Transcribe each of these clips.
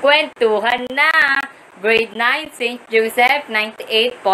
Kwentuhan na! Grade 9, St. Joseph, 98.5.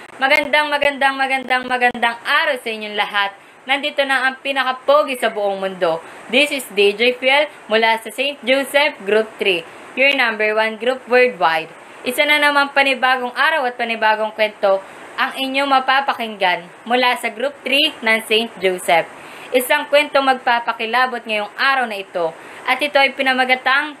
Magandang, magandang, magandang, magandang araw sa inyong lahat. Nandito na ang pinakapogi sa buong mundo. This is DJ Fiel mula sa St. Joseph Group 3, your number one group worldwide. Isa na naman panibagong araw at panibagong kwento ang inyong mapapakinggan mula sa Group 3 ng St. Joseph. Isang kwento magpapakilabot ngayong araw na ito at ito ay pinamagatang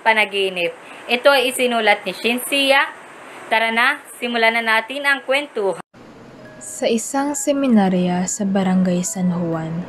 panaginip. Ito ay isinulat ni Shinsia. Tara na, simulan na natin ang kwentuhan. Sa isang seminarya sa Barangay San Juan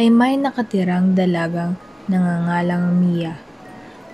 ay may nakatirang dalagang nangangalang Mia.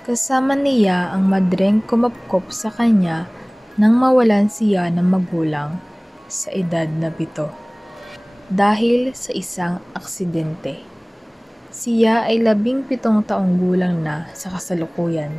Kasama niya ang madreng kumapkop sa kanya nang mawalan siya ng magulang sa edad na pito. Dahil sa isang aksidente. Siya ay labing pitong taong gulang na sa kasalukuyan.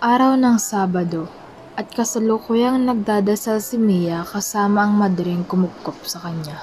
Araw ng Sabado at kasalukuyang nagdadasal si Mia kasama ang madring kumupkop sa kanya.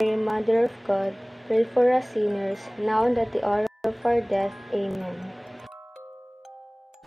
Mary, Mother of God, pray for us sinners, now and at the hour of our death. Amen.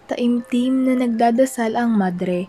Taimtim na nagdadasal ang madre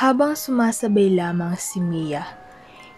habang sumasabay lamang si Mia.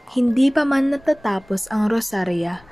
Hindi pa man natatapos ang rosarya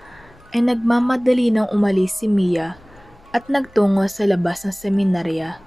ay nagmamadali nang umalis si Mia at nagtungo sa labas ng seminarya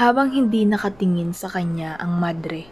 habang hindi nakatingin sa kanya ang madre.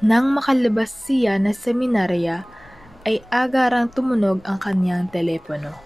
Nang makalabas siya ng seminarya ay agarang tumunog ang kanyang telepono.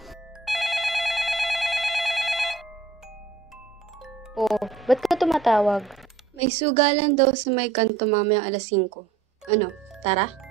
Oh, ba't ka tumatawag? May sugalan daw sa may kanto mamayang alas 5. Ano, tara?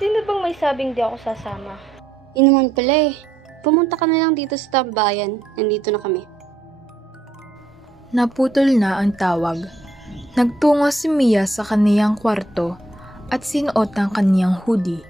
Sino bang may sabing di ako sasama? Yun naman pala eh. Pumunta ka na lang dito sa tambayan. Nandito na kami. Naputol na ang tawag. Nagtungo si Mia sa kaniyang kwarto at sinuot ang kaniyang hoodie.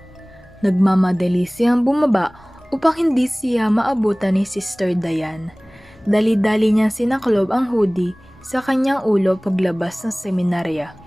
Nagmamadali siyang bumaba upang hindi siya maabutan ni Sister Diane. Dali-dali niyang sinaklob ang hoodie sa kanyang ulo paglabas ng seminarya.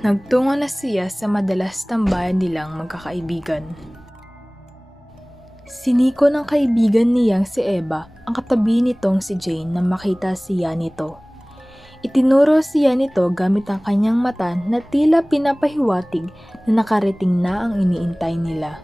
Nagtungo na siya sa madalas tambayan nilang magkakaibigan. Siniko ng kaibigan niyang si Eva ang katabi nitong si Jane na makita siya nito. Itinuro siya nito gamit ang kanyang mata na tila pinapahiwatig na nakarating na ang iniintay nila.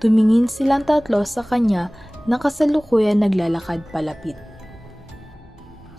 Tumingin silang tatlo sa kanya na kasalukuyan naglalakad palapit.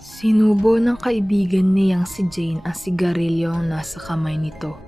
Sinubo ng kaibigan niyang si Jane ang sigarilyo ang nasa kamay nito.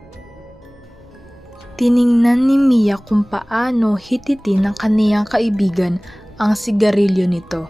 Tiningnan ni Mia kung paano hititin ng kaniyang kaibigan ang sigarilyo nito.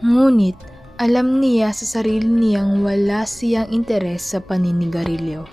Ngunit alam niya sa sarili niyang wala siyang interes sa paninigarilyo.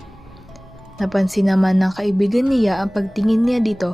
Napansin naman ng kaibigan niya ang pagtingin niya dito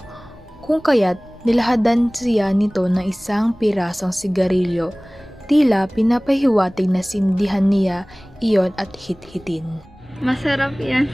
kung kaya't nilahadan siya nito ng isang pirasong sigarilyo tila pinapahiwatig na sindihan niya iyon at hit-hitin. Masarap yan.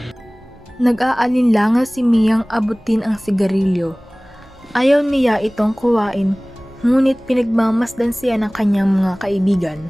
Nag-aalinlangan si Miyang abutin ang sigarilyo. Ayaw niya itong kuwain, ngunit pinagmamasdan siya ng kanyang mga kaibigan.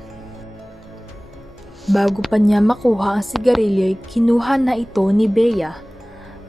Bago pa niya makuha ang sigarilyo, kinuha na ito ni Bea.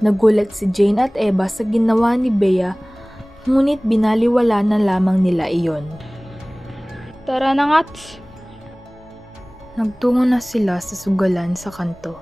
Nagulat si Jane at Eva sa ginawa ni Bea, ngunit binaliwala na lamang nila iyon. Tara na nga. Nagtungo na sila sa sugalan sa kanto.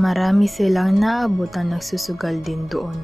Marami silang naabot ang nagsusugal din doon.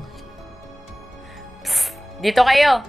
Dito kayo!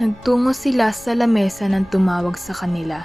Nagtungo sila sa lamesa nang tumawag sa kanila.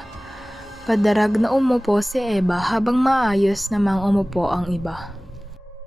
Padarag na umupo si Eva habang maayos namang umupo ang iba.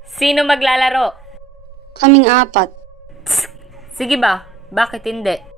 Sino maglalaro? Kaming apat. Sige ba? Bakit hindi?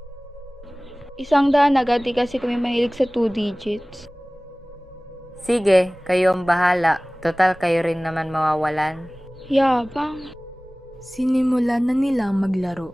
Isang daan agad di kasi kami mahilig sa two digits. Sige, kayo ang bahala. Total kayo rin naman mawawalan. Yabang. Sinimulan na nilang maglaro.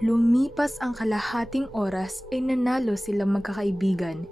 Lumipas ang kalahating oras ay nanalo silang magkakaibigan.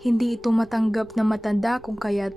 Hindi ito matanggap na matanda kung kaya't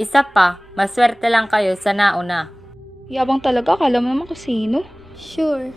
Isa pa, maswerte lang kayo sa nauna. Yabang talaga, kala mo naman kasino. Sure.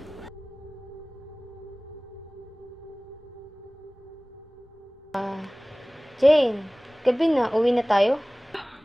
Jane, gabi na, uwi na tayo?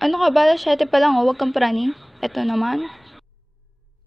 Ano ka ba? Alas 7 pa lang, oh. Huwag kang praning. Eto naman.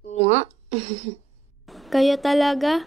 Oo nga. Kaya talaga?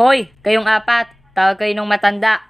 Hoy, kayong apat, tawag kayo ng matanda.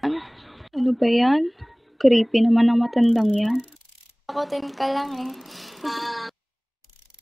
Ano ba yan? Creepy naman ang matandang yan. Takotin ka lang eh.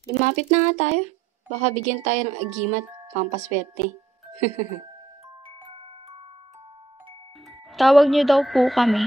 Lumapit na nga tayo. Baka bigyan tayo ng agimat, pampaswerte. Tawag niyo daw po kami.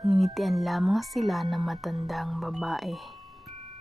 Nginitian lamang sila ng matandang babae.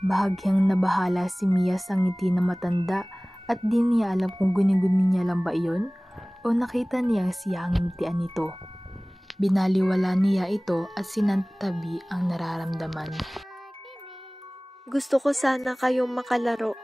Bahagyang nabahala si Mia sa ngiti na matanda at di niya alam kung guni-guni niya lang ba iyon o nakita niya siya ang ngitian nito. Binaliwala niya ito at sinantabi ang nararamdaman. Gusto ko sana kayong makalaro.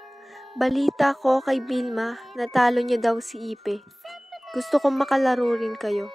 Balita ko kay Bilma, natalo niya daw si Ipe. Gusto kong makalaro rin kayo.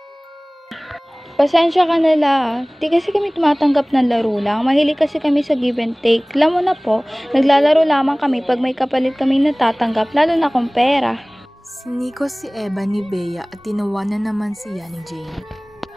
Pasensya ka na la. Di kasi kami tumatanggap ng laro lang. Mahilig kasi kami sa give and take. Alam mo na po, naglalaro lamang kami pag may kapalit kami natatanggap, lalo na kung pera. Siniko si Eva ni Bea at tinawanan naman siya ni Jane.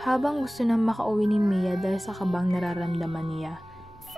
Habang gusto nang makauwi ni Mia dahil sa kabang nararamdaman niya.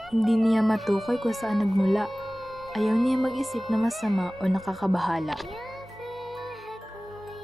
Hindi niya matukoy kung saan nagmula. Ayaw niya mag-isip na masama o nakakabahala.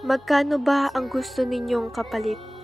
Magkano ba ang gusto ninyong kapalit?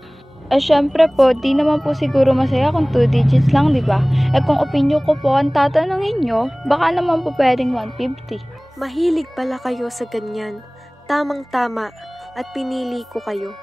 Eh syempre po, di naman po siguro masaya kung 2 digits lang, di ba? Eh kung opinion ko po ang tatanungin nyo, baka naman po pwedeng 150. Mahilig pala kayo sa ganyan. Tamang-tama at pinili ko kayo.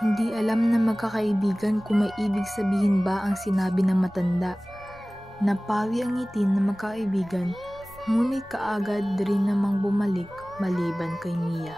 Hindi alam na magkakaibigan kung may ibig sabihin ba ang sinabi ng matanda. Napawi ang ngiti ng magkaibigan, ngunit kaagad rin namang bumalik maliban kay Mia.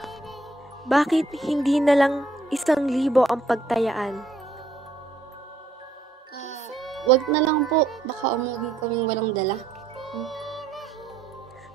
Bakit hindi na lang isang libo ang pagtayaan? Ah, wag na lang po. Baka umuwi kaming walang dala.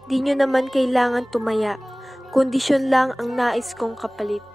Di nyo naman kailangan tumaya. Kondisyon lang ang nais kong kapalit.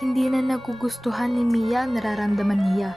Hindi na nagugustuhan ni Mia ang nararamdaman niya.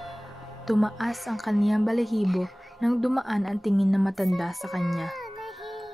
Tumaas ang kaniyang balahibo nang dumaan ang tingin na matanda sa kanya.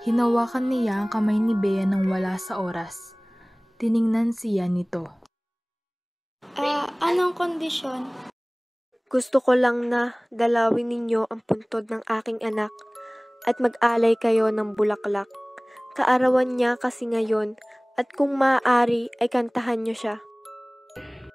Hinawakan niya ang kamay ni Bea nang wala sa oras. Tiningnan siya nito. Ah, anong kondisyon? Gusto ko lang na dalawin ninyo ang puntod ng aking anak at mag-alay kayo ng bulaklak. Kaarawan niya kasi ngayon at kung maaari ay kantahan nyo siya.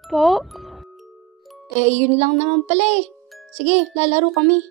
Po? Eh, yun lang naman pala eh. Sige, lalaro kami.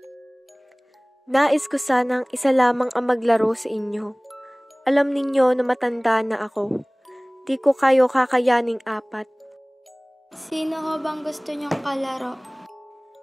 Nais ko sanang isa lamang ang maglaro sa inyo. Alam ninyo na matanda na ako. Di ko kayo kakayaning apat. Sino ho bang gusto niyong kalaro?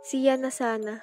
Siya na sana.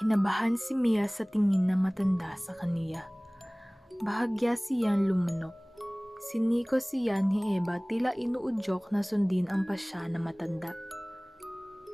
Kinabahan si Mia sa tingin na matanda sa kaniya. Bahagya siyang lumunok. Siniko siya ni Eva tila inuudyok na sundin ang pasya na matanda.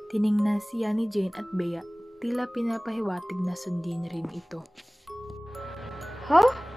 Tiningnan siya ni Jane at Bea tila pinapahiwatig na sundin rin ito. Ha?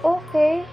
Okay.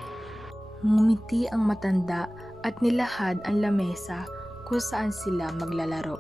Ngumiti ang matanda at nilahad ang lamesa kung saan sila maglalaro.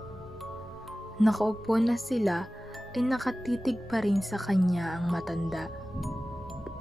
Nakaupo na sila ay nakatitig pa rin sa kanya ang matanda.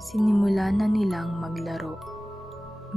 Sinimula na nilang maglaro.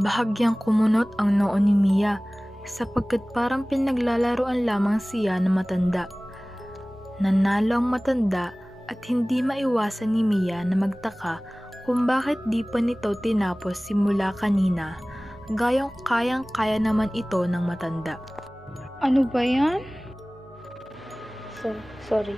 Bahagyang kumunot ang noo ni Mia sapagkat parang pinaglalaroan lamang siya ng matanda. Nanalo ang matanda at hindi maiwasan ni Mia na magtaka kung bakit di pa nito tinapos simula kanina, gayong kayang-kaya naman ito ng matanda. Ano ba yan? So, sorry.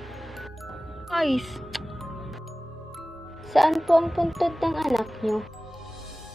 Guys, Saan po ang puntod ng anak niyo?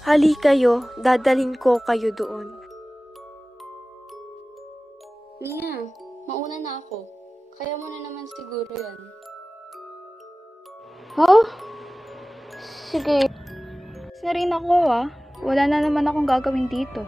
Hali kayo, dadalhin ko kayo doon. Mia, mauna na ako. Kaya mo na naman siguro yan. Ha? Sige. rin ako ah. Wala na naman akong gagawin dito.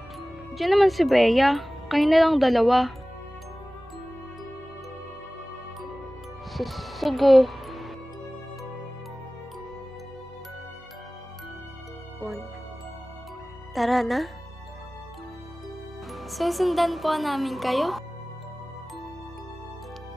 Diyan naman si Bea. Kayo na lang dalawa. S- sige. On. Tara na. Susundan po namin kayo?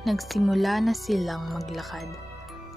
Nagsimula na silang maglakad.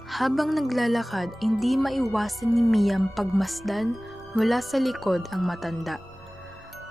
Habang naglalakad, hindi maiwasan ni Mia ang pagmasdan mula sa likod ang matanda.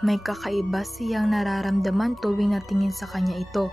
May kakaiba siyang nararamdaman tuwing natingin sa kanya ito.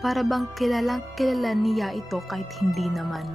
Para bang kilalang kilala niya ito kahit hindi naman.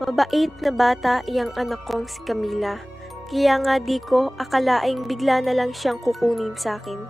Mabait na bata iyang anak kong si Camila. Kaya nga di ko akalaing bigla na lang siyang kukunin sa akin.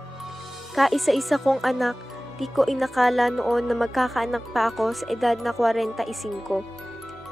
Kaisa-isa kong anak, di ko inakala noon na magkakaanak pa ako sa edad na 45.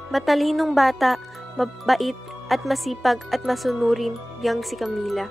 Matalinong bata, mabait at masipag at masunurin yang si Camila.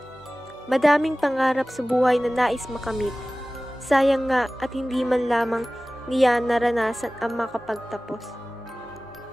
Madaming pangarap sa buhay na nais makamit. Sayang nga at hindi man lamang niya naranasan ang makapagtapos.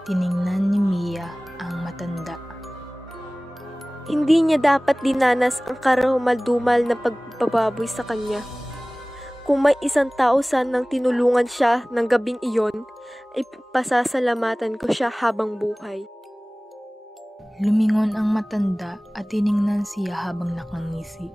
Tiningnan ni Mia ang matanda. Hindi niya dapat dinanas ang karahumal-dumal na pagbababoy sa kanya. Kung may isang tao sanang tinulungan siya ng gabing iyon, ay pasasalamatan ko siya habang buhay. Lumingon ang matanda at tiningnan siya habang nakangisi.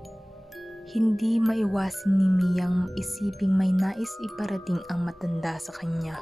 Hindi maiwasin ni Miyang isiping may nais iparating ang matanda sa kanya.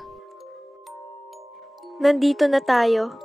Nandito na tayo.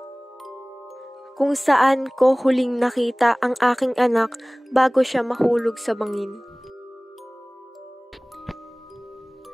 Kung saan ko huling nakita ang aking anak bago siya mahulog sa bangin.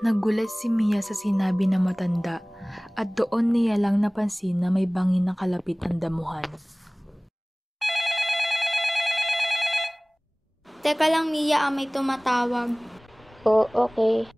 Nagulat si Mia sa sinabi ng matanda at doon niya lang napansin na may bangin na kalapit ang damuhan. Teka lang, Mia, ah, may tumatawag. Oh, okay.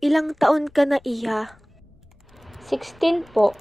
Ilang taon ka na iha? 16 po.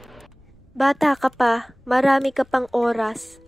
Bata ka pa, marami ka pang oras.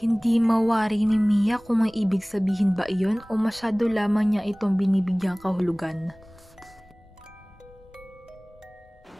Hindi mawari ni Mia kung may ibig sabihin ba iyon o masyado lamang niya itong binibigyang kahulugan.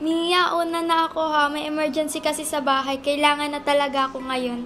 Mia, una na ako ha. May emergency kasi sa bahay. Kailangan na talaga ako ngayon.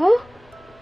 Huh?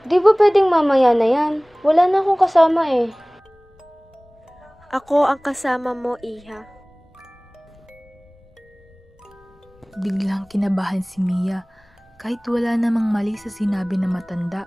Di ba pwedeng mamaya na yan? Wala na akong kasama eh. Ako ang kasama mo, iha. Biglang kinabahan si Mia kahit wala namang mali sa sinabi ng matanda.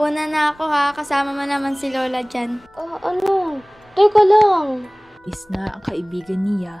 Una na ako ha. Kasama mo naman si Lola dyan. Ah, ano? Teka lang. Is na ang kaibigan niya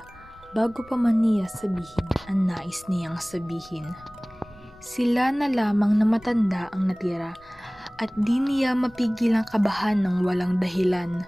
bago pa man niya sabihin ang nais niyang sabihin. Sila na lamang na matanda ang natira at di niya mapigil ang kabahan ng walang dahilan.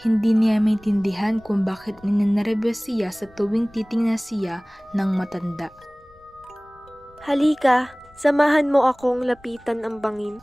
Hindi niya maintindihan kung bakit ninanarebyo siya sa tuwing titingnan siya ng matanda. Halika, samahan mo akong lapitan ang bangin.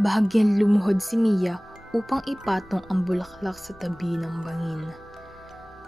Bahagyang lumuhod si Mia upang ipatong ang bulaklak sa tabi ng bangin.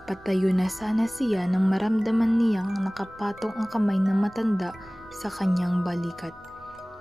Patayo na sana siya nang maramdaman niyang nakapatong ang kamay ng matanda sa kanyang balikat.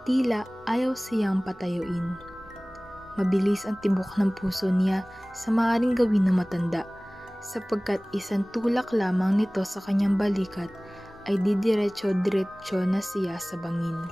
Tila ayaw siyang patayuin. Mabilis ang tibok ng puso niya sa maaring gawin ng matanda sapagkat isang tulak lamang nito sa kanyang balikat ay didiretso-diretso na siya sa bangin.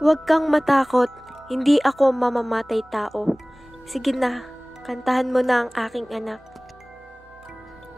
Huwag kang matakot, hindi ako mamamatay tao. Sige na, kantahan mo na ang aking anak.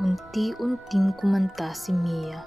Unti-unting kumanta si Mia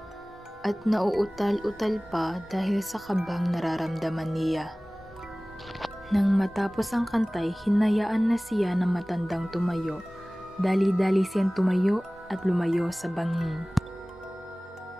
at nauutal-utal pa dahil sa kabang nararamdaman niya. Nang matapos ang kantay, hinayaan na siya ng matandang tumayo. Dali-dali siyang tumayo at lumayo sa bangin.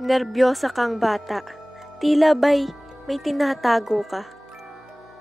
Nerbiyosa kang bata. Tila ba'y may tinatago ka?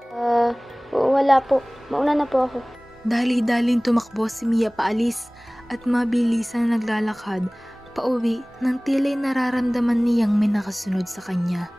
Ah, wala po. Mauna na po ako. Dali-daling tumakbo si Mia paalis at mabilisan naglalakad pauwi nang tila'y nararamdaman niyang may nakasunod sa kanya.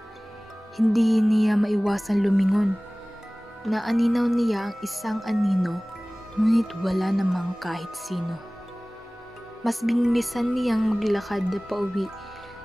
Hindi niya maiwasan lumingon. Naaninaw niya ang isang anino, ngunit wala namang kahit sino. Mas binilisan niyang maglakad na pauwi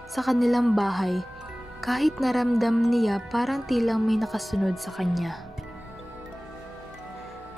sa kanilang bahay kahit naramdam niya parang tilang may nakasunod sa kanya.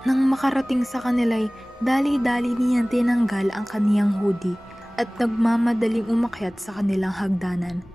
Nang makarating sa kanila'y dali-dali niyang tinanggal ang kaniyang hoodie at nagmamadaling umakyat sa kanilang hagdanan.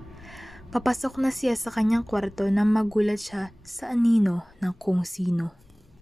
Papasok na siya sa kanyang kwarto nang magulat siya sa anino ng kung sino.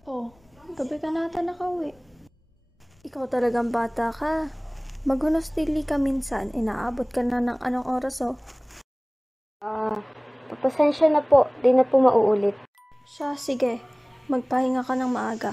Oh, gabi ka nata nakauwi. Ikaw talagang bata ka. Maghunostili ka minsan, inaabot ka na ng anong oras oh. Ah, papasensya na po. Di na po mauulit. Siya, sige. Magpahinga ka ng maaga.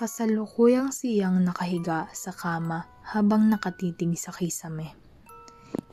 Kasalukuyang siyang nakahiga sa kama habang nakatitig sa kisame.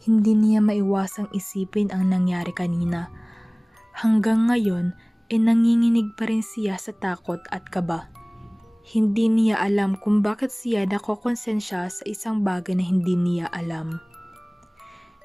Hindi niya maiwasang isipin ang nangyari kanina. Hanggang ngayon, ay nanginginig pa rin siya sa takot at kaba. Hindi niya alam kung bakit siya nakokonsensya sa isang bagay na hindi niya alam.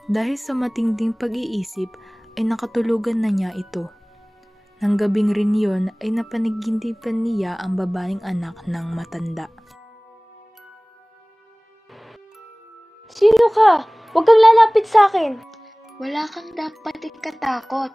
Dahil sa matinding pag-iisip ay nakatulugan na niya ito. Nang gabing rin yon ay napanigintipan niya ang babaeng anak ng matanda. Sino ka? Huwag kang lalapit sa akin. Wala kang dapat ikatakot.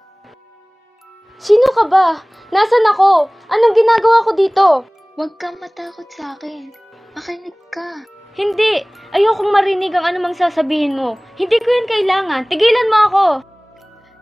Sino ka ba? Nasaan ako? Anong ginagawa ko dito? Huwag kang matakot sa akin. Makinig ka. Hindi! Ayokong marinig ang anumang sasabihin mo. Hindi ko yan kailangan. Tigilan mo ako!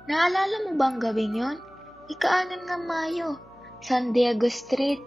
Naalala mo bang gawin yon? Ikaanim ng Mayo, San Diego Street,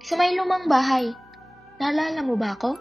sa may lumang bahay. Naalala mo ba ako?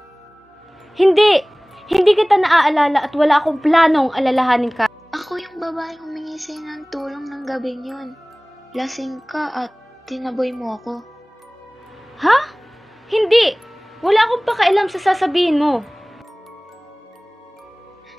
Hindi! Hindi kita naaalala at wala akong planong alalahanin ka. Ako yung babaeng humingi sa'yo ng tulong ng gabing yun. Lasing ka at tinaboy mo ako. Ha? Hindi! Wala akong pakialam sa sasabihin mo.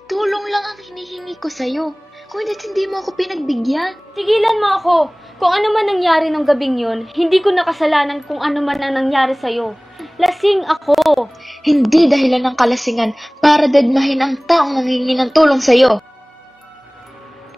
Tulong lang ang hinihingi ko sa'yo. Kung hindi, hindi mo ako pinagbigyan. Tigilan mo ako. Kung ano man nangyari nung gabing yun, hindi ko nakasalanan kung ano man ang nangyari sa'yo. Lasing ako. Hindi dahilan ng kalasingan para dedmahin ang taong nangingi ng tulong sa'yo.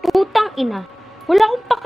Putang ina. Wala akong pak...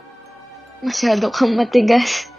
Masyado kang matigas.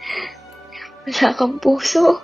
Wala kang puso.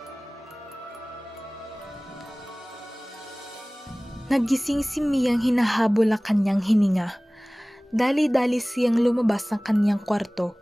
Nagising si Miyang hinahabol ang kanyang hininga. Dali-dali siyang lumabas ng kanyang kwarto.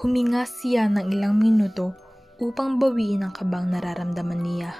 Huminga siya ng ilang minuto upang bawiin ang kabang nararamdaman niya.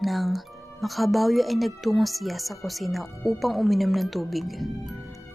Nang makabawi ay nagtungo siya sa kusina upang uminom ng tubig.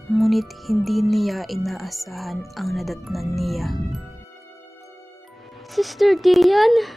Ngunit hindi niya inaasahan ang nadatnan niya. Sister Dian?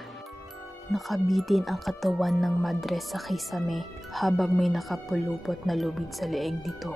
Nakabitin ang katawan ng madre sa kisame habang may nakapulupot na lubid sa leeg nito.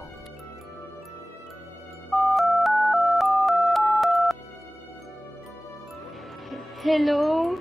Hello?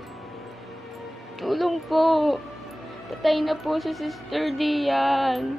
Tulong po. Patay na po si Sister Dian.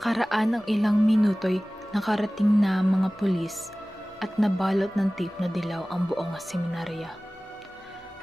Nakaraan ng ilang minuto'y nakarating na ang mga pulis at nabalot ng tape na dilaw ang buong seminarya.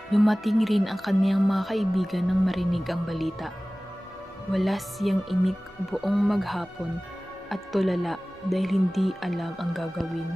Dumating rin ang kaniyang mga kaibigan nang marinig ang balita. Wala siyang imik buong maghapon at tulala dahil hindi alam ang gagawin.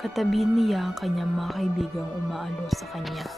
Katabi niya ang kanyang mga kaibigang umaalo sa kanya.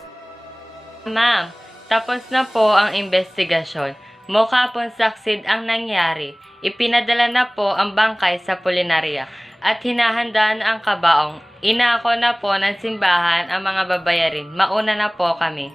Ma'am, tapos na po ang investigasyon. Mukha pong saksid ang nangyari. Ipinadala na po ang bangkay sa pulinarya at hinahandaan ang kabaong. Inako na po ng simbahan ang mga babayarin. Mauna na po kami.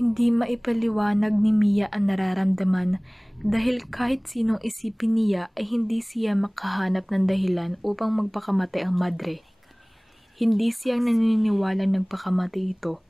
Hindi maipaliwanag ni Mia ang nararamdaman dahil kahit sinong isipin niya ay hindi siya makahanap ng dahilan upang magpakamatay ang madre. Hindi siyang naniniwala nagpakamatay ito.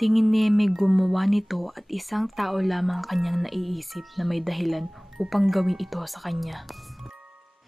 Tingin niya may gumawa nito at isang tao lamang kanyang naiisip na may dahilan upang gawin ito sa kanya.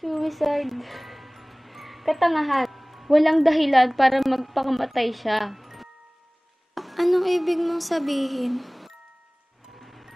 Suicide. Katangahan. Walang dahilan para magpakamatay siya. Anong ibig mong sabihin?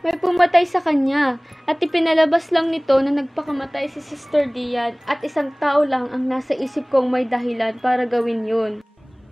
May pumatay sa kanya at ipinalabas lang nito na nagpakamatay si Sister Dian at isang tao lang ang nasa isip kong may dahilan para gawin yun.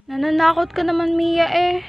Nananakot ka naman, Mia eh.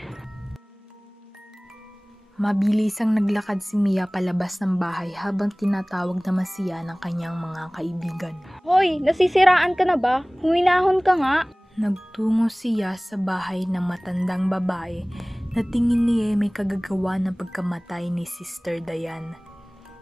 Mabilisang naglakad si Mia palabas ng bahay habang tinatawag naman siya ng kanyang mga kaibigan. Hoy, nasisiraan ka na ba? Huminahon ka nga. Nagtungo siya sa bahay ng matandang babae na tingin niya may kagagawa ng pagkamatay ni Sister Diane.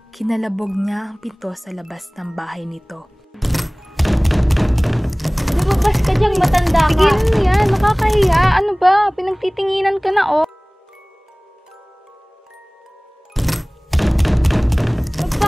Kinalabog niya ang pinto sa labas ng bahay nito. Lumabas ka diyang matanda ka. Tigilan mo yan, nakakahiya. Ano ba? Pinagtitinginan ka na oh.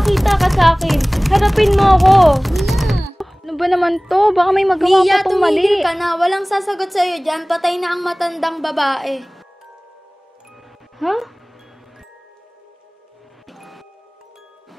Magpakita ka sa akin. Harapin mo ako. Ano ba naman to? Baka may magawa Mia, pa tong mali. tumigil ka na. Walang sasagot sa'yo dyan. Patay na ang matandang babae. Ha?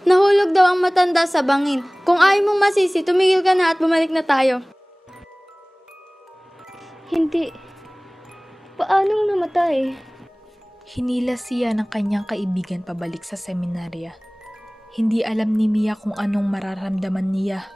Nahulog daw ang matanda sa bangin. Kung ayaw mong masisi, tumigil ka na at bumalik na tayo. Hindi. Paanong namatay? Hinila siya ng kanyang kaibigan pabalik sa seminarya. Hindi alam ni Mia kung anong mararamdaman niya.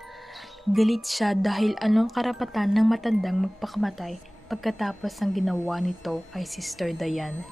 Galit siya dahil anong karapatan ng matandang magpakamatay pagkatapos ng ginawa nito kay Sister Diane.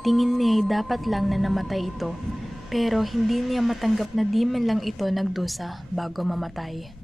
Tingin niya dapat lang na namatay ito, pero hindi niya matanggap na di man lang ito nagdusa bago mamatay.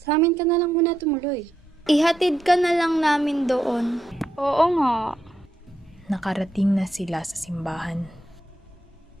Sa amin ka na lang muna tumuloy. Ihatid ka na lang namin doon. Oo nga. Nakarating na sila sa simbahan.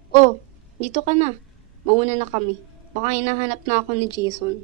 Oh, dito ka na. Mauna na kami. Baka hinahanap na ako ni Jason.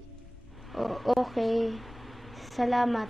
O, okay. Salamat.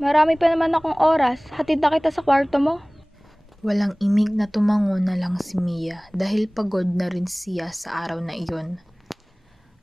Marami pa naman akong oras. Hatid na kita sa kwarto mo. Walang imig na tumango na lang si Mia dahil pagod na rin siya sa araw na iyon.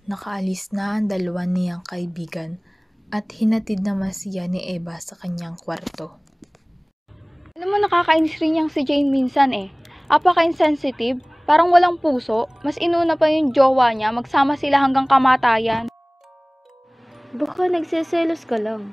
Nakaalis na ang dalawa niyang kaibigan at hinatid naman siya ni Eva sa kanyang kwarto. Alam mo, nakakainis rin yang si Jane minsan eh. Apaka-insensitive, parang walang puso. Mas inuna pa yung jowa niya, magsama sila hanggang kamatayan. Baka nagseselos ka lang.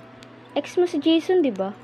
Ex mo si Jason, di ba?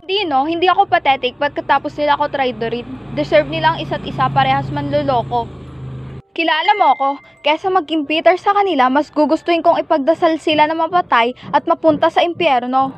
Hindi no, hindi ako pathetic pagkatapos nila ako traidorin. Deserve nila ang isa't isa parehas manloloko. Kilala mo ako, kesa maging bitter sa kanila, mas gugustuhin kong ipagdasal sila na mapatay at mapunta sa impyerno.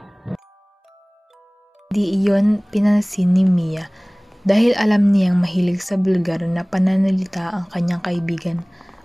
Di iyon pinansin ni Mia dahil alam niyang mahilig sa bulgar na pananalita ang kanyang kaibigan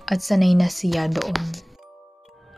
at sanay na siya doon.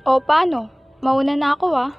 O paano? Mauna na ako ah.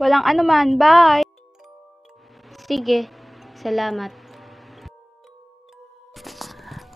Walang anuman, bye! Sige. Salamat.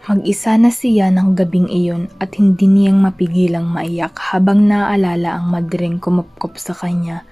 Mag-isa na siya ng gabing iyon at hindi niyang mapigilang maiyak habang naaalala ang madreng kumupkop sa kanya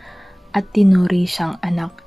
at tinuri siyang anak.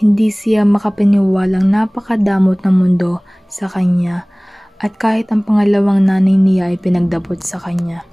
Hindi siya makapaniwalang napakadamot ng mundo sa kanya at kahit ang pangalawang nanay niya ay pinagdapot sa kanya.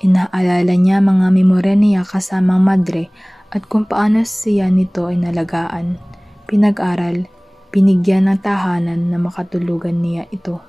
Inaalala niya mga memorya niya kasamang madre at kung paano siya nito ay nalagaan, pinag-aral, binigyan ng tahanan na makatulugan niya ito.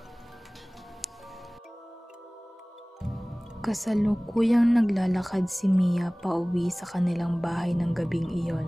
Kasalukuyang naglalakad si Mia pauwi sa kanilang bahay ng gabing iyon.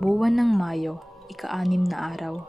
Buwan ng Mayo, ika-anim na araw.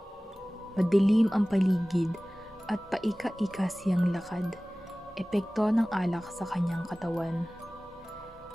Madilim ang paligid at paika-ika siyang lakad. Epekto ng alak sa kanyang katawan.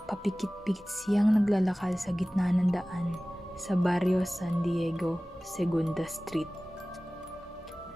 Papikit-pikit siyang naglalakad sa gitna ng daan sa baryo San Diego, Segunda Street.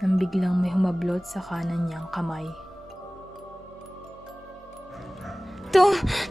Nang biglang may humablot sa kanan niyang kamay.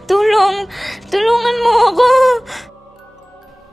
Tulong! Tulungan mo ako!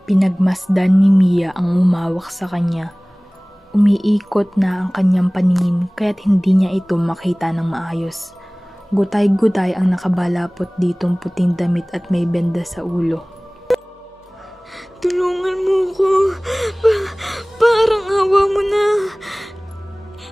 Pinagmasdan ni Mia ang umawak sa kanya. Umiikot na ang kanyang paningin kaya't hindi niya ito makita ng maayos. Gutay-gutay ang nakabalapot ditong puting damit at may benda sa ulo. Tulungan mo ko. Pa- parang awa mo na.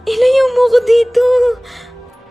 Ilayo mo ko dito.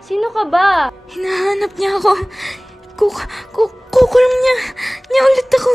Sino ka ba? Hinahanap niya ako. Kuk kuk kukulong niya. Niya ulit ako.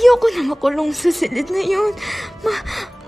Ayoko na makulong sa silid na yun. Ma,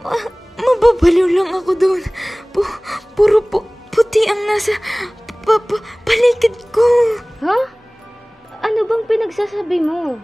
ma mababaliw lang ako doon. Pu- puro pu- puti ang nasa pa- pa- paligid ko. Ha? Ano bang pinagsasabi mo?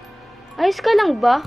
Ayos ka lang ba?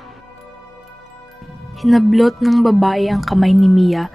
Hinablot ng babae ang kamay ni Mia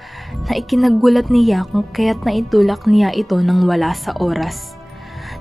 na ikinagulat niya kung kaya't naitulak niya ito nang wala sa oras.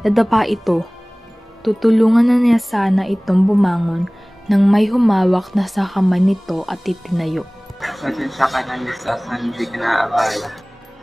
Nadapa ito. Tutulungan na niya sana itong bumangon nang may humawak na sa kamay nito at itinayo. Pasensya ka na, Miss Asan, hindi ka naabala.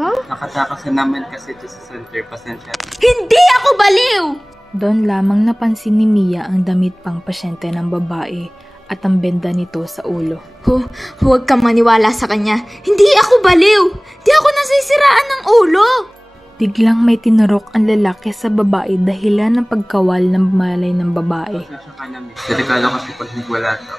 Ha? Nakatakas na naman kasi ito sa center, pasensya. Hindi ako baliw! Doon lamang napansin ni Mia ang damit pang pasyente ng babae at ang benda nito sa ulo. Hu huwag kang maniwala sa kanya. Hindi ako baliw! Di ako nasisiraan ng ulo! Biglang may tinurok ang lalaki sa babae dahilan ng pagkawal ng malay ng babae. Na. Delikado kasi pag nagwala to.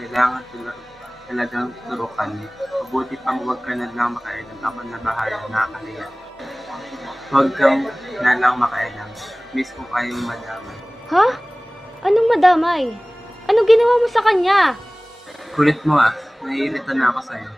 Kailangan talagang turukan. Mabuti pang huwag ka na lang makailan. Ako na bahala, nakakaliya. Huwag kang na lang makailan. Miss, kung kayong madamay. Ha? Anong madamay? Anong ginawa mo sa kanya? Kulit mo ah. Naiirita na ako sa'yo.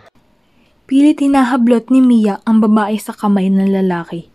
Pilit hinahablot ni Mia ang babae sa kamay ng lalaki.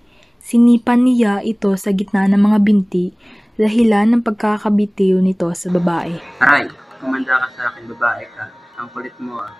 Sinipan niya ito sa gitna ng mga binti dahilan ng pagkakabitiw nito sa babae. Aray, Kumanda ka sa akin, babae ka. Ang kulit mo ah.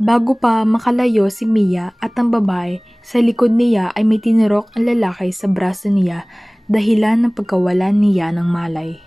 Bago pa makalayo si Mia at ang babae, sa likod niya ay may tinurok ang lalaki sa braso niya dahilan ng pagkawalan niya ng malay.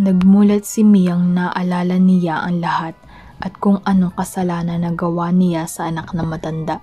Nagmulat si Miyang naalala niya ang lahat at kung anong kasalanan na gawa niya sa anak na matanda.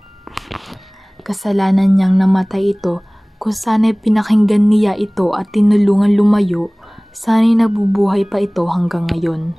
Kasalanan niyang namatay ito kung sana'y pinakinggan niya ito at tinulungan lumayo, sana'y nabubuhay pa ito hanggang ngayon.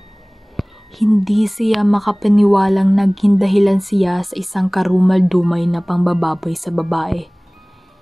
Hindi siya makapaniwalang naging dahilan siya sa isang karumal-dumay na pangbababoy sa babae.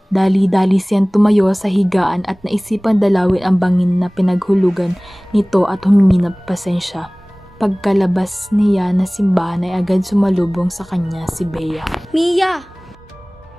Dali-dali siyang tumayo sa higaan at naisipan dalawin ang bangin na pinaghulugan nito at humingi ng pasensya. Pagkalabas niya na simbahan ay agad sumalubong sa kanya si Bea. Mia!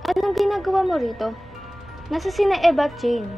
Anong ginagawa mo rito? Nasa sina Eva at Jane.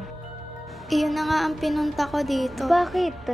Iyon na nga ang pinunta ko dito. Bakit?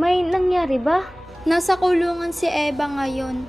May nangyari ba? Nasa kulungan si Eva ngayon.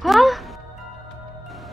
Ha?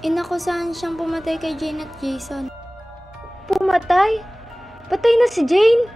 Inakusahan siyang pumatay kay Jane at Jason. Pumatay? Patay na si Jane?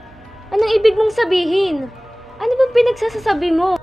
Anong ibig mong sabihin? Ano bang pinagsasasabi mo?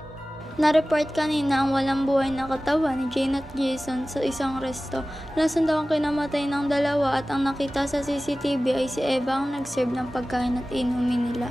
Na-report kanina ang walang buhay na katawan ni Jane at Jason sa isang resto. Lasan daw ang kinamatay ng dalawa at ang nakita sa CCTV ay si Eva ang nag-serve ng pagkain at inumin nila.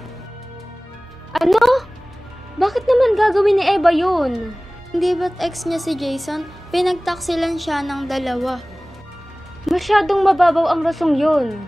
Ano? Bakit naman gagawin ni Eva yun? Hindi ba't ex niya si Jason? Pinagtaksilan siya ng dalawa. Masyadong mababaw ang rasong yun.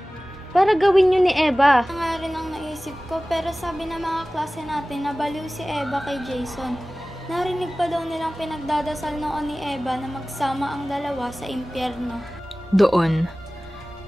Para gawin yun ni Eva. Nga rin ang naisip ko pero sabi ng mga klase natin na baliw si Eva kay Jason. Narinig pa daw nilang pinagdadasal noon ni Eva na magsama ang dalawa sa impyerno. Doon,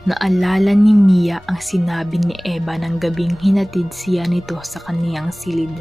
naalala ni Mia ang sinabi ni Eva ng gabing hinatid siya nito sa kaniyang silid.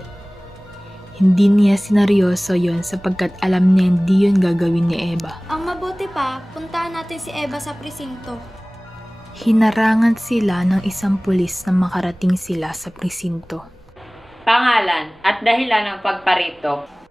Hindi niya sinaryoso yon sapagkat alam niya hindi yun gagawin ni Eva. Ang mabuti pa, puntahan natin si Eva sa presinto. Hinarangan sila ng isang pulis na makarating sila sa presinto. Pangalan at dahilan ng pagparito.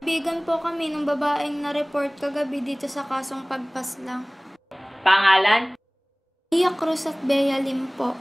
Bigan po kami ng babaeng na-report kagabi dito sa kasong pagpaslang. Pangalan? Mia Cruz at Bea Lim po.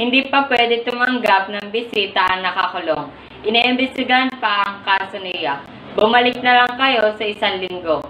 Hindi pa pwede tumanggap ng bisita ang nakakulong. Iniimbestigahan pa ang kaso niya. Bumalik na lang kayo sa isang linggo.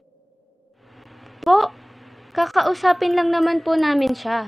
Po, kakausapin lang naman po namin siya.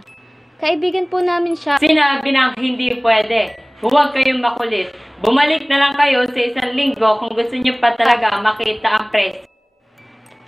Kaibigan po namin siya. Sinabi ng hindi pwede. Huwag kayong makulit. Bumalik na lang kayo sa isang linggo kung gusto niyo pa talaga makita ang press.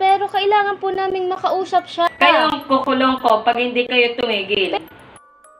Pero kailangan po naming makausap siya. Kayo ang kukulong ko pag hindi kayo tumigil.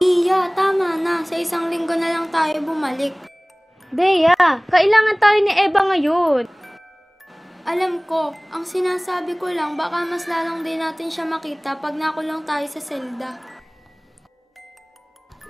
Mia, tama na. Sa isang linggo na lang tayo bumalik. Bea, kailangan tayo ni Eva ngayon. Alam ko, ang sinasabi ko lang baka mas lalong din natin siya makita pag nakulong tayo sa selda.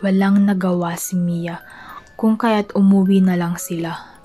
Walang nagawa si Mia kung kaya't umuwi na lang sila.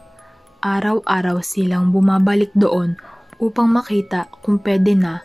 Araw-araw silang bumabalik doon upang makita kung pwede na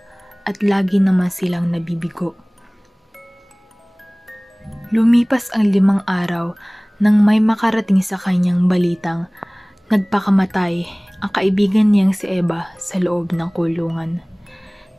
at lagi naman silang nabibigo. Lumipas ang limang araw nang may makarating sa kanyang balitang nagpakamatay ang kaibigan niyang si Eva sa loob ng kulungan.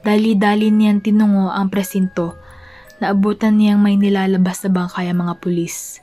Dali-dali niyang tinungo ang presinto Naabutan niyang may nilalabas na bangkay ang mga pulis.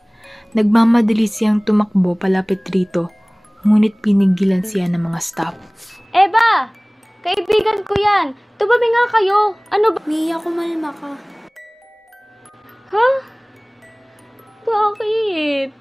Nagmamadali siyang tumakbo palapit rito, ngunit pinigilan siya ng mga staff. Eva! Kaibigan ko yan! Tumabi nga kayo! Ano ba? Mia, kumalma ka. Ha? Bakit?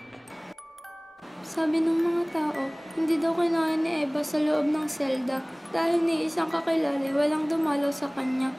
Sabi ng mga tao, hindi daw kinain ni Eva sa loob ng selda dahil ni isang kakilala walang dumalaw sa kanya.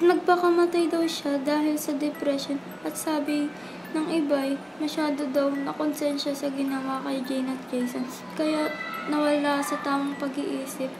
Nagpakamatay daw siya dahil sa depression at sabi ng iba'y masyado daw nakonsensya sa ginawa kay Jane at Jason kaya nawala sa tamang pag-iisip.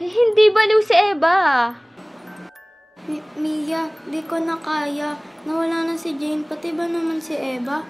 Eh, hindi baliw si Eva. Mi- Mia, di ko na kaya. Nawala na si Jane, pati ba naman si Eva?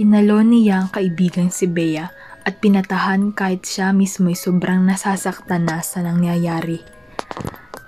Inalo niya ang kaibigan si Bea at pinatahan kahit siya mismo'y sobrang nasasaktan na sa nangyayari.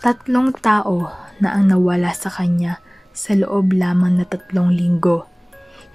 Tatlong tao na ang nawala sa kanya sa loob lamang na tatlong linggo.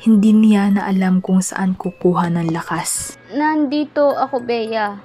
Hindi niya na alam kung saan kukuha ng lakas. Nandito ako, Bea.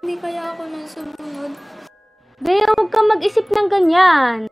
Hindi kaya ako nang sumunod. Bea, huwag kang mag-isip ng ganyan.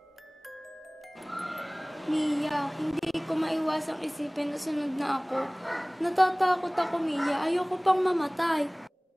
Mia, hindi ko maiwasang isipin na sunod na ako. Natatakot ako, Mia. Ayoko pang mamatay.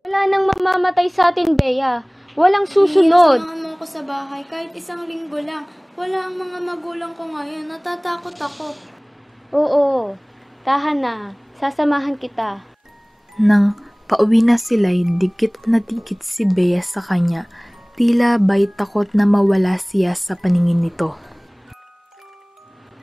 Wala nang mamamatay sa atin, Bea. Walang Mia, susunod. samahan mo ako sa bahay. Kahit isang linggo lang. Wala ang mga magulang ko ngayon. Natatakot ako. Oo. Tahan na. Sasamahan kita. Nang pauwi na sila'y dikit na dikit si Bea sa kanya, tila ba'y takot na mawala siya sa paningin nito.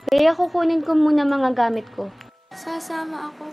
Bea, kukunin ko muna mga gamit ko. Sasama ako.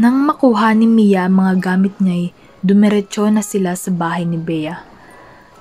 Nang makuha ni Mia ang mga gamit niya'y dumiretso na sila sa bahay ni Bea.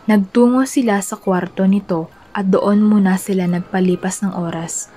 Nagtungo sila sa kwarto nito at doon muna sila nagpalipas ng oras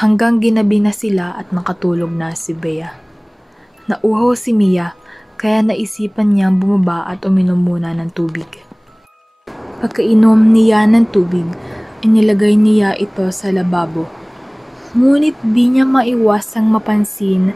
hanggang ginabi na sila at makatulog na si Bea. Nauhaw si Mia kaya naisipan niyang bumaba at uminom muna ng tubig. Pagkainom niya ng tubig, inilagay niya ito sa lababo. Ngunit di niya maiwasang mapansin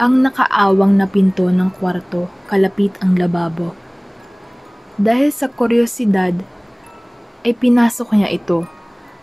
ang nakaawang na pinto ng kwarto kalapit ang lababo. Dahil sa kuryosidad, ay pinasok niya ito.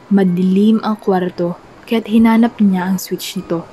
Madilim ang kwarto, kaya't hinanap niya ang switch nito.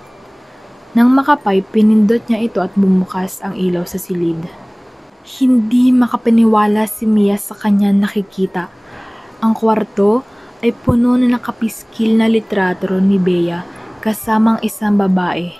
Nang makapay, pinindot niya ito at bumukas ang ilaw sa silid. Hindi makapaniwala si Mia sa kanya nakikita. Ang kwarto ay puno na nakapiskil na litrato ni Bea kasamang isang babae.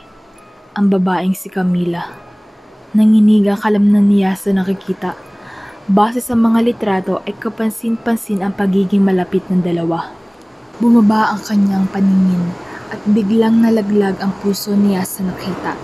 Ang babaeng si Camila. Nanginig ang kalamnan niya sa nakikita. Base sa mga litrato ay kapansin-pansin ang pagiging malapit ng dalawa. Bumaba ang kanyang paningin at biglang nalaglag ang puso niya sa nakita.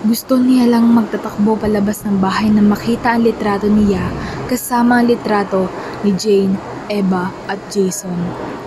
Gusto niya lang magtatakbo palabas ng bahay na makita ang litrato niya kasama ang litrato ni Jane, Eva at Jason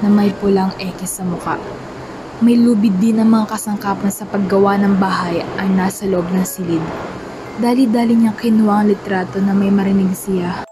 na may pulang eke sa muka. May lubid din ang mga kasangkapan sa paggawa ng bahay ay nasa loob ng silid. Dali-dali niyang kinuha ang litrato na may marinig siya.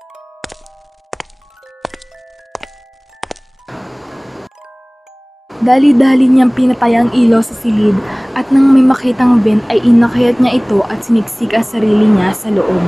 Dali-dali niyang pinatay ang ilaw sa silid at nang may makitang vent ay inakayat niya ito at siniksik ang sarili niya sa loob.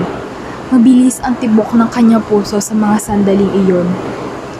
Mabilis ang tibok ng kanyang puso sa mga sandaling iyon.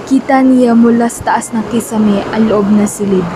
Kita niya mula sa taas ng kisame ang loob ng silid.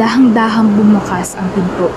Dahang-dahang bumukas ang pinto.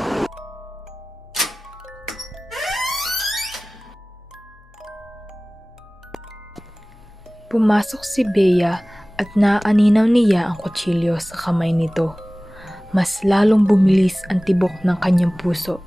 Pumasok si Bea at naaninaw niya ang kutsilyo sa kamay nito. Mas lalong bumilis ang tibok ng kanyang puso.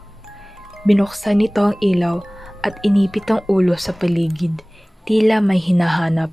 Binuksan nito ang ilaw at inipit ang ulo sa paligid, tila may hinahanap.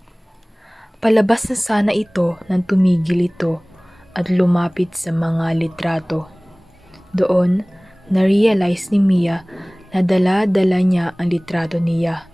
Palabas na sana ito nang tumigil ito at lumapit sa mga litrato. Doon, na-realize ni Mia na dala-dala niya ang litrato niya.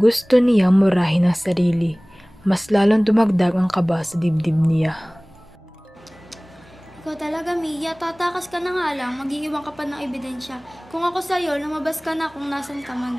Gusto niya murahin ang sarili mas lalong dumagdag ang kaba sa dibdib niya. Ikaw talaga, Mia. Tatakas ka na nga lang. Mag-iiwan ka pa ng ebidensya. Kung ako sa'yo, lumabas ka na kung nasan ka man.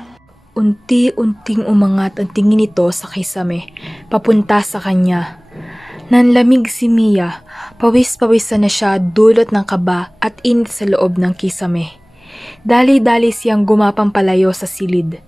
Unti-unting umangat ang tingin nito sa kisame, papunta sa kanya. Nanlamig si Mia, pawis-pawisan na siya dulot ng kaba at init sa loob ng kisame. Dali-dali siyang gumapang palayo sa silid.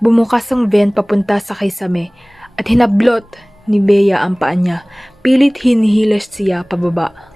Bumukas ang vent papunta sa kisame at hinablot ni Bea ang paa niya. Pilit hinihilas siya pababa.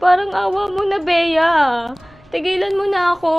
Parang awa mo na, Bea. Tigilan mo na ako.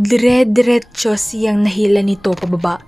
Dire-diretso siyang nahila nito pababa.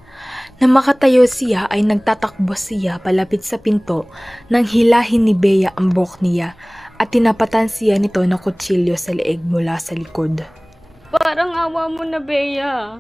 Nang makatayo siya ay nagtatakbo siya palapit sa pinto nang hilahin ni Bea ang buhok niya at tinapatan siya nito ng kutsilyo sa leeg mula sa likod. Parang awa mo na, Bea.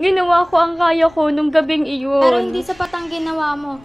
Ginawa ko ang kaya ko nung gabing iyon. Pero hindi sapat ang ginawa mo.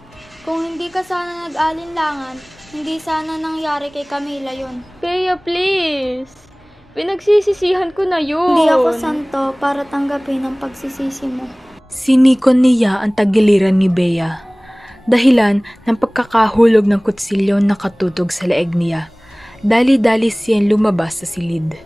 Kung hindi ka sana nag-alinlangan, hindi sana nangyari kay Camila yun. Bea, please. Pinagsisisihan ko na yun. Hindi ako santo para tanggapin ang pagsisisi mo. Sinikon niya ang tagiliran ni Bea. Dahilan ng pagkakahulog ng kutsilyo na katutog sa leeg niya. Dali-dali siyang lumabas sa silid.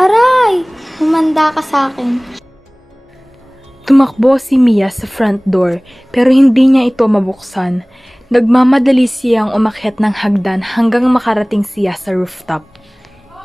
Aray! Humanda ka sa akin. Tumakbo si Mia sa front door pero hindi niya ito mabuksan. Nagmamadali siyang umakyat ng hagdan hanggang makarating siya sa rooftop.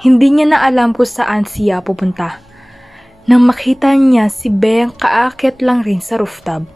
Hindi niya na alam kung saan siya pupunta. Nang makita niya si Beng kaakyat lang rin sa rooftop.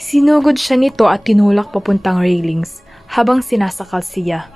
Sinugod siya nito at tinulak papuntang railings habang sinasakal siya.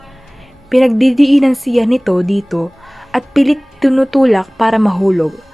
Pinagdidiinan siya nito dito at pilit tinutulak para mahulog.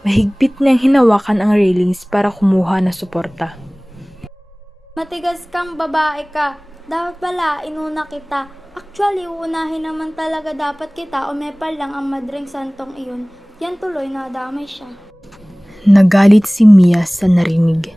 Mahigpit niyang hinawakan ang railings para kumuha ng suporta. Matigas kang babae ka. Dapat pala, inuna kita. Actually, uunahin naman talaga dapat kita o mepal lang ang madring santong iyon. Yan tuloy nadamay siya. Nagalit si Mia sa narinig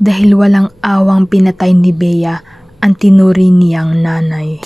dahil walang awang pinatay ni Bea ang tinuri niyang nanay.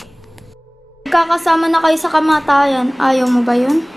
Kakasama na kayo sa kamatayan. Ayaw mo ba yun?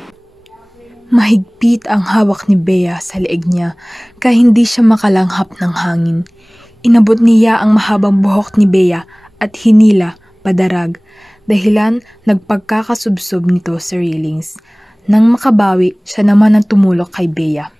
Mahigpit ang hawak ni Bea sa leeg niya kaya hindi siya makalanghap ng hangin. Inabot niya ang mahabang buhok ni Bea at hinila padarag dahilan nagpagkakasubsob nito sa railings. Nang makabawi, siya naman ang tumulok kay Bea.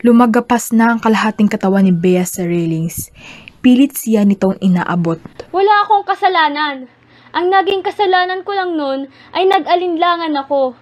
Lumagapas na ang kalahating katawan ni Bea sa railings. Pilit siya nitong inaabot. Wala akong kasalanan. Ang naging kasalanan ko lang noon ay nag-alinlangan ako.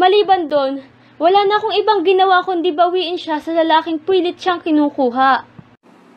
Maliban doon, wala na akong ibang ginawa kundi bawiin siya sa lalaking pilit siyang kinukuha.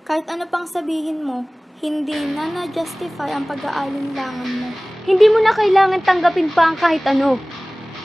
Kahit ano pang sabihin mo, hindi na na-justify ang pag-aalinlangan mo. Hindi mo na kailangan tanggapin pa ang kahit ano.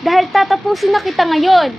Dahil tatapusin na kita ngayon.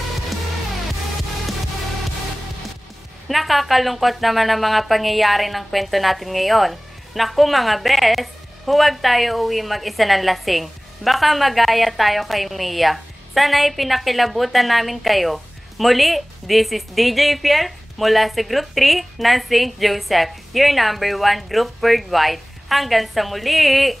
Nakakalungkot naman ang mga pangyayari ng kwento natin ngayon. Naku mga bes, huwag tayo uwi mag-isa ng lasing. Baka magaya tayo kay Mia. Sana'y pinakilabutan namin kayo. Muli, this is DJ Fiel mula sa Group 3 ng St. Joseph, your number one group worldwide. Hanggang sa muli!